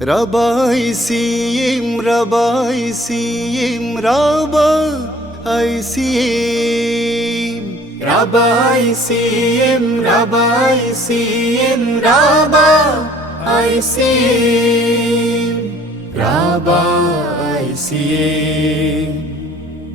রবাই সিম রবাই সিম রব আই সিম রবাই সিম রবাই সিম রব আই সিম রবাই সিম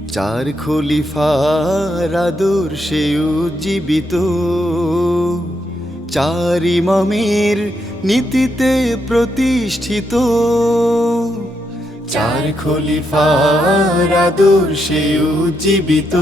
চার খলিফারা দর্শে উজ্জীবিত। চারি মমির নীতিতে প্রতিষ্ঠিত। চার খলিফার আদর্শে উজ্জীবিত।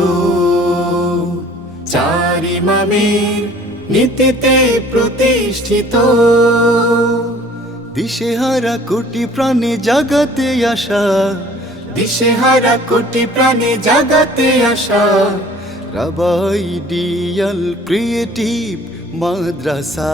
চার ইমামের নীতিতে প্রতিষ্ঠিত। দিশেহারা কোটি প্রাণে জাগাতে আসা দিশেহারা কোটি প্রাণে জাগাতে আসা Raba ideal creative Madrasa.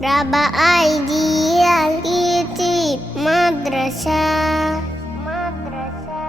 Raba Ideal Iti Madrasa Madrasa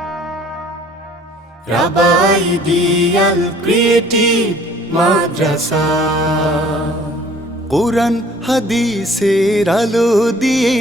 Raba ideal creative Madrasa Quran হাদিসের আলো দিয়ে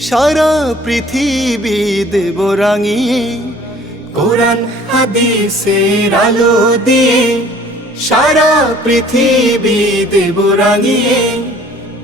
সারা পৃথিবী দেব রাঙিয়ে কোরআন হাদিসের আলো দিয়ে সারা পৃথিবী দেব রাঙিয়ে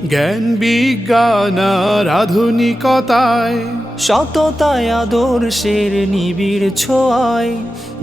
জ্ঞান বিজ্ঞান আর আধুনিকতায়। সততায় আদর্শের নিবিড় ছোঁয়ায়।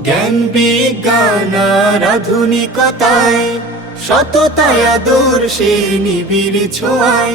জ্ঞান বিজ্ঞান আর আধুনিকতায় সততায় আদর্শের নিবিড় ছোঁয়ায়।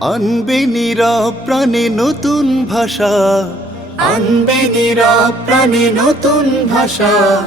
আনবে নীরব প্রাণে নতুন ভাষা। আনবে নীরব প্রাণে নতুন ভাষা।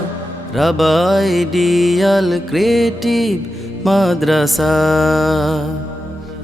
Rabai ideal creative Madrasa.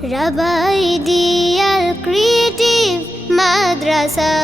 Raba Ideal Creative Madrasa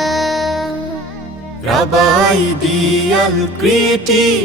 Rabai ideal creative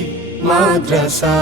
Madrasa.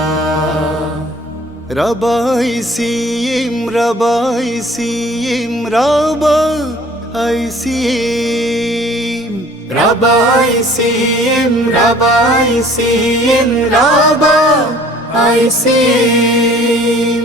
Rabai CM Rabai CM Rabai CM. Rabai CM Rabai CM Rabai CM.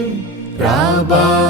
Rabai CM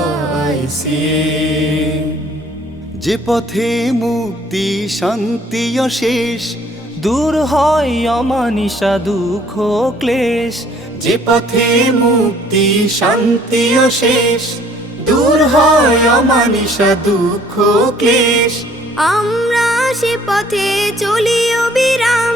যে পথে মুক্তি শান্তি অশেষ দূর হয় অমানিসা দুঃখ ক্লেশ। যে পথে মুক্তি শান্তি অশেষ দূর হয় অমানিসা দুঃখ ক্লেশ। আমরা সে পথে চলি অবিরাম।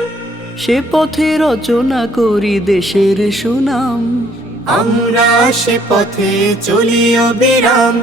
সে পথে রচনা করি দেশের সুনাম। আমরা সে পথে চলি অবিরাম।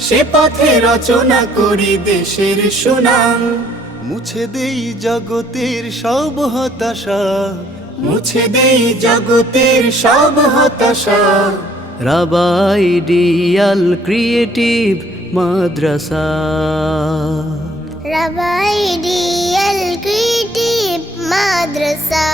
সে পথে রচনা করি দেশের সুনাম। মুছে দেই জগতের সব হতাশা। মুছে দেই জগতের সব হতাশা। Rabai ideal creative Madrasa. Raba Ideal Creative Madrasa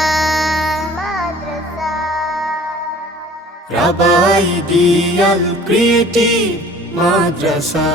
Madrasa Rabai ideal creative Madrasa.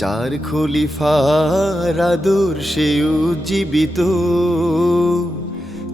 চার খলিফার আদর্শে উজ্জীবিত।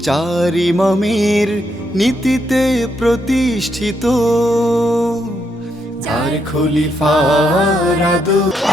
চার ইমামের নীতিতে প্রতিষ্ঠিত। চার খলিফার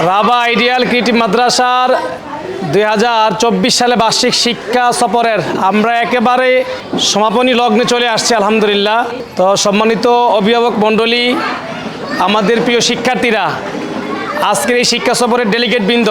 রাবা আইডিয়াল কিটি মাদ্রাসার দুই হাজার চব্বিশ সালে বার্ষিক শিক্ষা সফরের। আমরা একেবারে সমাপনী লগ্নে চলে আসছি আলহামদুলিল্লাহ। তো সম্মানিত অভিভাবক মণ্ডলী আমাদের প্রিয় শিক্ষার্থীরা, আজকের এই শিক্ষা সফরের ডেলিগেট বৃন্দ,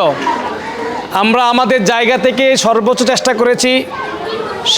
আমরা আমাদের জায়গা থেকে সর্বোচ্চ চেষ্টা করেছি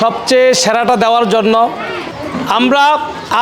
সবচেয়ে সেরাটা দেওয়ার জন্য। আমরা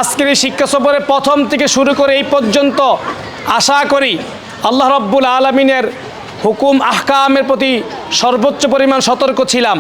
আজকের এই শিক্ষা সফরে প্রথম থেকে শুরু করে এই পর্যন্ত আশা করি আল্লাহ রব্বুল আলমিনের হুকুম, আহকামের প্রতি সর্বোচ্চ পরিমাণ সতর্ক ছিলাম।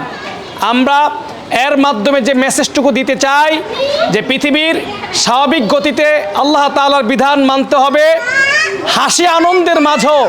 আমরা এর মাধ্যমে যে মেসেজটুকু দিতে চাই, যে পৃথিবীর স্বাভাবিক গতিতে আল্লাহ তালার বিধান মানতে হবে, হাসি আনন্দের মাঝেও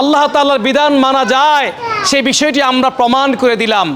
আল্লাহ তালার বিধান মানা যায় সেই বিষয়টি আমরা প্রমাণ করে দিলাম।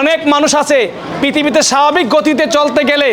অনেক মানুষ আছে পৃথিবীতে স্বাভাবিক গতিতে চলতে গেলে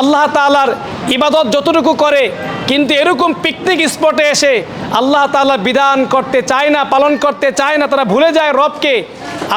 আল্লাহ তালার ইবাদত যতটুকু করে, কিন্তু এরকম পিকনিক স্পটে এসে আল্লাহ তালা বিধান করতে চায় না, পালন করতে চায় না, তারা ভুলে যায় রবকে।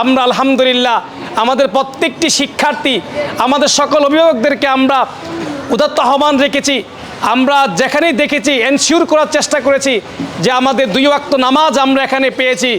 আমরা আলহামদুলিল্লাহ আমাদের প্রত্যেকটি শিক্ষার্থী, আমাদের সকল অভিভাবকদেরকে আমরা উদাত্ত আহ্বান রেখেছি। আমরা যেখানেই দেখেছি এনশিওর করার চেষ্টা করেছি যে আমাদের দুই ওয়াক্ত নামাজ আমরা এখানে পেয়েছি।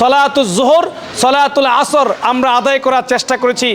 সলাতুল জোহর, সলাতুল আসর আমরা আদায় করার চেষ্টা করেছি।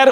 এর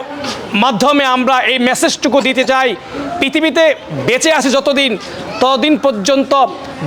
মাধ্যমে আমরা এই মেসেজটুকু দিতে চাই, পৃথিবীতে বেঁচে আছি যতদিন, ততদিন পর্যন্ত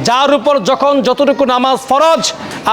যার উপর যখন যতটুকু নামাজ ফরজ,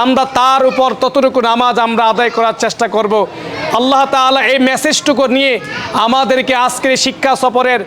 আমরা তার উপর ততটুকু নামাজ আমরা আদায় করার চেষ্টা করব। আল্লাহ তাআলা এই মেসেজটুকু নিয়ে আমাদেরকে আজকের শিক্ষা সফরের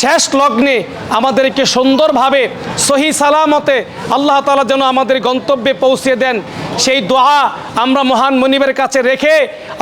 শেষ লগ্নে আমাদেরকে সুন্দরভাবে সহি সালামতে আল্লাহ তালা যেন আমাদের গন্তব্যে পৌঁছে দেন। সেই দোয়া আমরা মহান মনিবের কাছে রেখে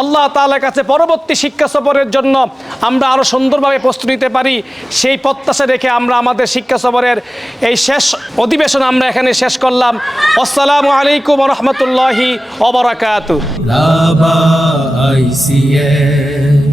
আল্লাহ তাআলার কাছে পরবর্তী শিক্ষা সফরের জন্য আমরা আরও সুন্দরভাবে প্রস্তুত নিতে পারি। সেই প্রত্যাশা রেখে আমরা আমাদের শিক্ষা সফরের এই শেষ অধিবেশন আমরা এখানে শেষ করলাম। আসসালামু আলাইকুম রহমতুল্লাহি ICS